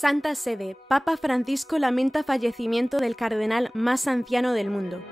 Santa Sede, Papa Francisco lamenta fallecimiento del cardenal más anciano del mundo.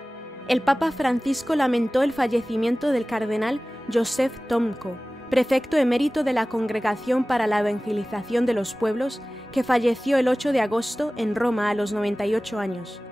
El Papa Francisco lamentó el fallecimiento del cardenal Joseph Tomko, prefecto emérito de la Congregación para la Evangelización de los Pueblos, que falleció el 8 de agosto en Roma a los 98 años.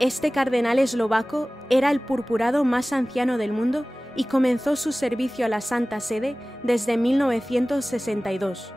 Este cardenal eslovaco era el purpurado más anciano del mundo y comenzó su servicio a la Santa Sede desde 1962.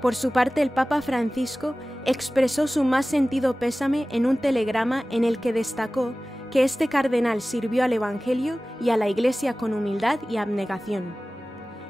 Por su parte, el Papa Francisco expresó su más sentido pésame en un telegrama en el que destacó que este cardenal sirvió al Evangelio y a la Iglesia con humildad y abnegación.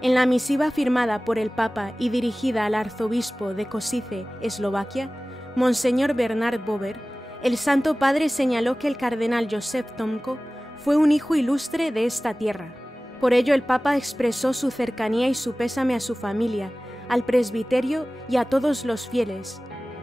En la misiva firmada por el Papa y dirigida al arzobispo de Kosice, Eslovaquia, Monseñor Bernard Bober, el Santo Padre señaló que el cardenal Joseph Tomko fue un hijo ilustre de esta tierra. Por ello el Papa expresó su cercanía y su pésame a su familia, al presbiterio y a todos los fieles,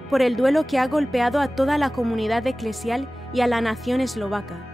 por el duelo que ha golpeado a toda la comunidad eclesial y a la nación eslovaca.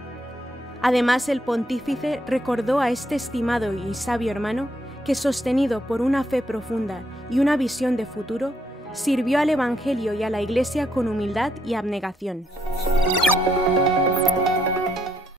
Además, el pontífice recordó a este estimado y sabio hermano que, sostenido por una fe profunda y una visión de futuro, sirvió al Evangelio y a la Iglesia con humildad y abnegación.